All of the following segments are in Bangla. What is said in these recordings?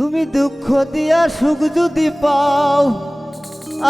তুমি দুঃখ দিয়া সুখ যদি পাও,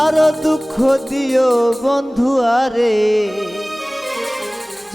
আরও দুঃখ দিও বন্ধু আরে।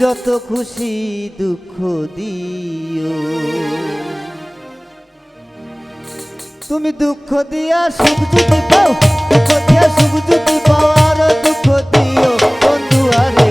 যত খুশি দুঃখ দিও। তুমি দুঃখ দিয়া সুখ যদি পাও, দুঃখ দিয়া সুখ যদি পাও, আরও দুঃখ দিও বন্ধু আরে।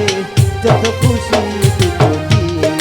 যত খুশি দুঃখ দিও,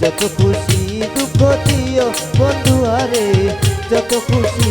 যত খুশি দুঃখ দিও বন্ধু আরে। যত খুশি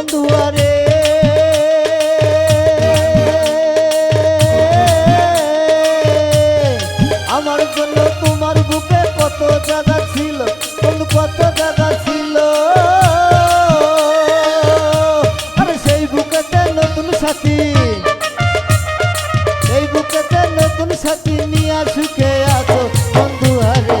নতুন সাথী নিয়ে সুখে আছো। বন্ধু, আরে,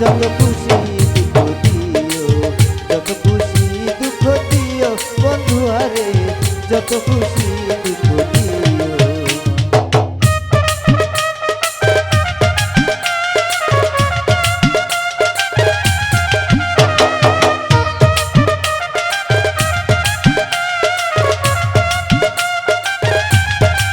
যত খুশি দুঃখ দিও, যত খুশি দুঃখ দিও। বন্ধু, আরে, যত খুশি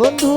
বন্ধু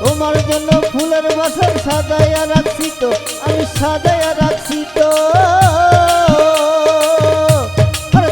তোমার জন্য ফুলের বাসন সাজাইয়া রাখছি তো আমি সাজাইয়া রাখছি তো। আরে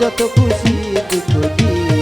যত খুশি দুঃখ দিও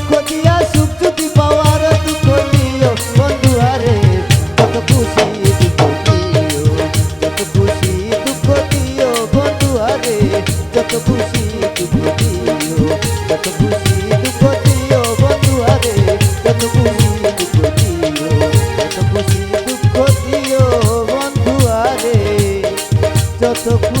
the blue.